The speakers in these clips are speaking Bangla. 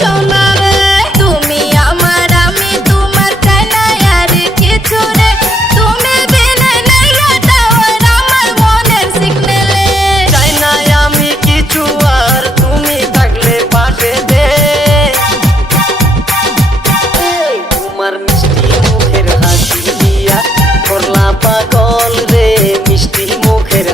ocean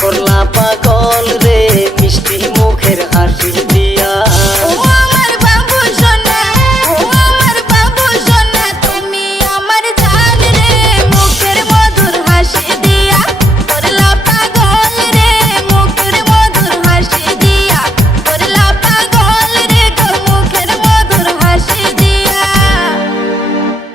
করলা পাগল রে মিষ্টি মুখের হাসি।